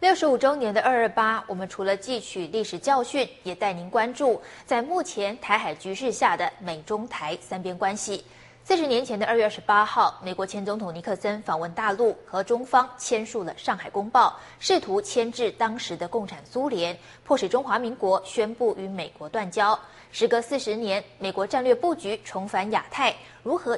六十五周年的二二八，我们除了汲取历史教训，也带您关注在目前台海局势下的美中台三边关系。四十年前的二月二十八号，美国前总统尼克森访问大陆，和中方签署了《上海公报》，试图牵制当时的共产苏联，迫使中华民国宣布与美国断交。时隔四十年，美国战略布局重返亚太，如何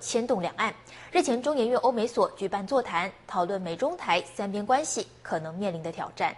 牵动两岸？日前，中研院欧美所举办座谈，讨论美中台三边关系可能面临的挑战。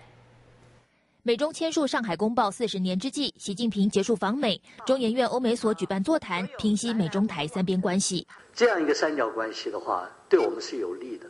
美中签署《上海公报》四十年之际，习近平结束访美，中研院欧美所举办座谈，平息美中台三边关系。这样一个三角关系的话，对我们是有利的，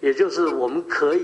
也就是我们可以。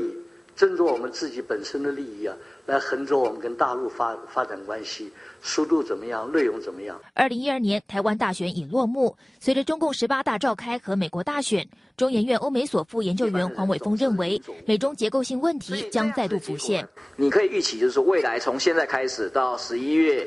斟酌我们自己本身的利益啊，来衡着我们跟大陆发发展关系，速度怎么样，内容怎么样？二零一二年台湾大选已落幕，随着中共十八大召开和美国大选，中研院欧美所副研究员黄伟峰认为，美中结构性问题将再度浮现。你可以预期，就是未来从现在开始到十一月，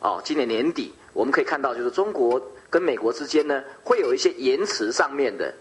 哦，今年年底，我们可以看到，就是中国跟美国之间呢，会有一些延迟上面的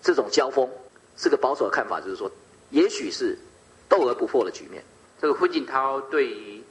这种交锋。这个保守的看法就是说，也许是。斗而不破的局面。这个胡锦涛对于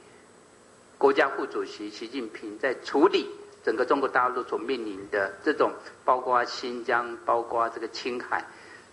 国家副主席习近平在处理整个中国大陆所面临的这种，包括新疆、包括这个青海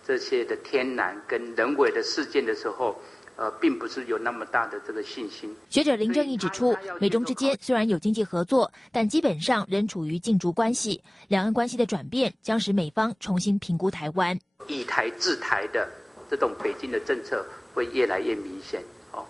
这些的天然跟人为的事件的时候，呃，并不是有那么大的这个信心。学者林正义指出，美中之间虽然有经济合作，但基本上仍处于竞逐关系。两岸关系的转变将使美方重新评估台湾以台制台的这种北京的政策。会越来越明显，哦，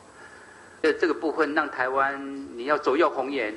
这这个部分让台湾你要左右红颜，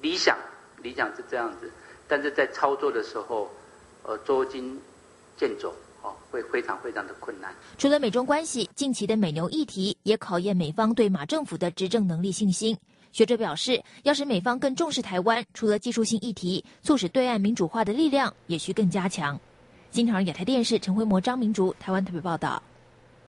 理想理想是这样子，但是在操作的时候，呃，捉襟见肘，哦，会非常非常的困难。除了美中关系，近期的美牛议题也考验美方对马政府的执政能力信心。学者表示，要使美方更重视台湾，除了技术性议题，促使对岸民主化的力量也需更加强。经常亚太电视陈辉模、张明竹，台湾特别报道。